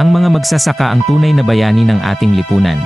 Ang mga magsasaka ang tunay na bayani ng ating lipunan.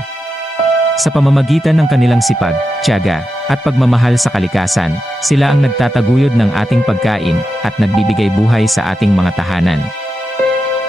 Sa pamamagitan ng kanilang sipag, tiyaga, at pagmamahal sa kalikasan, sila ang nagtataguyod ng ating pagkain at nagbibigay buhay sa ating mga tahanan.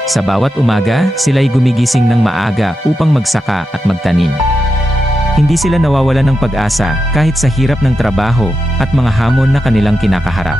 Sa bawat umaga, sila'y gumigising ng maaga upang magsaka at magtanim. Hindi sila nawawala ng pag-asa kahit sa hirap ng trabaho at mga hamon na kanilang kinakaharap.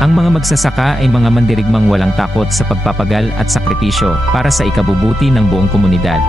Ang mga magsasaka ay mga mandirigmang walang takot sa pagpapagal at sakripisyo para sa ikabubuti ng buong komunidad.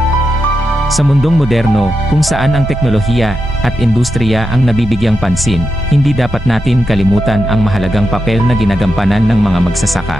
Sa mundong moderno, kung saan ang teknolohiya at industriya ang nabibigyang pansin, hindi dapat natin kalimutan ang mahalagang papel na ginagampanan ng mga magsasaka.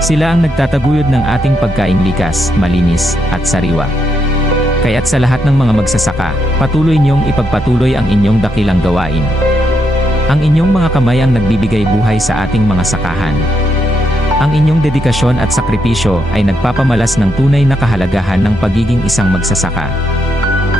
Sila ang nagtataguyod ng ating pagkaing likas, malinis, at sariwa. Kaya't sa lahat ng mga magsasaka, patuloy niyong ipagpatuloy ang inyong dakilang gawain. Ang inyong mga kamay ang nagbibigay buhay sa ating mga sakahan. Ang inyong dedikasyon at sakripisyo ay nagpapamalas ng tunay na kahalagahan ng pagiging isang magsasaka.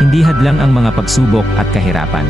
Hindi hadlang ang mga pagsubok at kahirapan.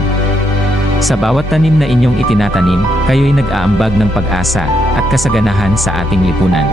Sa bawat tanim na inyong itinatanim, kayo'y nag-aambag ng pag-asa at kasaganahan sa ating lipunan.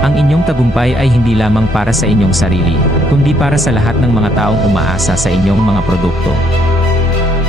Ang inyong tagumpay ay hindi lamang para sa inyong sarili, kundi para sa lahat ng mga taong umaasa sa inyong mga produkto.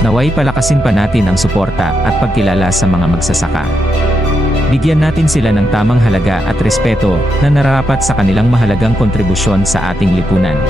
Naway palakasin pa natin ang suporta at pagkilala sa mga magsasaka. Bigyan natin sila ng tamang halaga at respeto na nararapat sa kanilang mahalagang kontribusyon sa ating lipunan.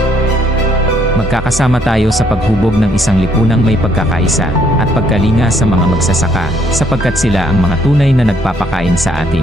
Magkakasama tayo sa paghubog ng isang lipunang may pagkakaisa at pagkalinga sa mga magsasaka sapagkat sila ang mga tunay na nagpapakain sa atin.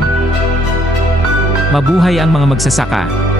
Mabuhay ang mga magsasaka!